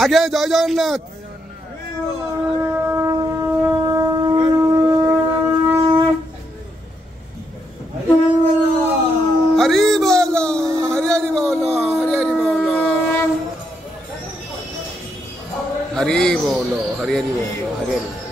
আগে জয় জগন্নাথ হরি বল হরি হরি বল হরি হরি বল হরি বল হরি হরি বল হরি হরি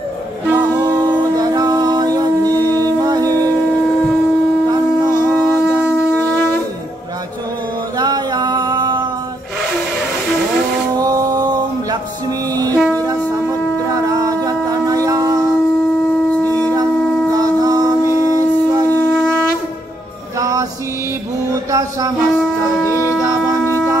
दासीभूतसमस्तवेदवनिता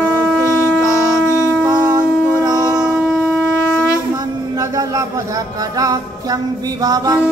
लोकैकादीपाङ्कुरा श्रीमन्नदलपदकटाख्यं विभवम्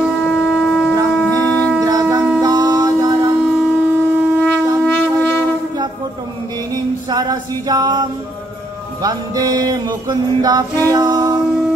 ब्रह्मेन्द्रगङ्गाधरम् कुटुम्बिनीं सरसिजां। वन्दे मुकुन्दप्रियाम्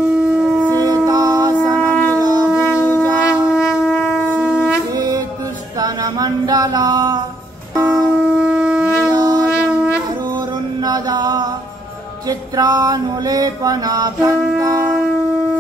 चित्रानुलेपनाभन्ता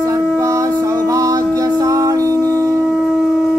सर्वा सौभाग्यशालिनी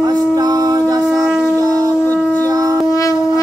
अष्टादशभुजा पूज्या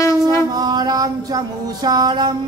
अक्षमाणां च मूषाळं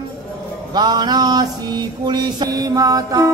बाणासीकुलिशी माता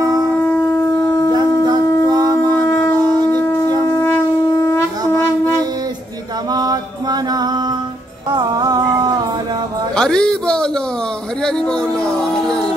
ഹരി ബോലോ ഹരി ഹരി ബോലോ ഹരി ഹരി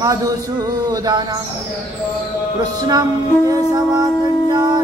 മധുസൂദനം. കൃഷ്ണം കേശവ കല്യാണ.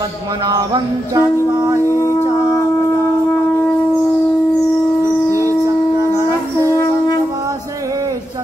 पद्मनाभं च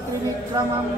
त्रिविक्रमम्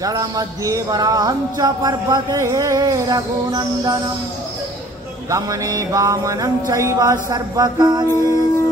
जलमध्ये वराहं च पर्वते रघुनन्दनम् गमने वामनं चैव सर्वकार्येषु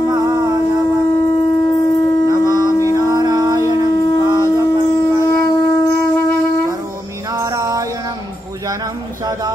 पूजनं सदा।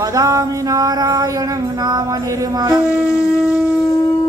वदामि नारायणं नाम निर्मलम्।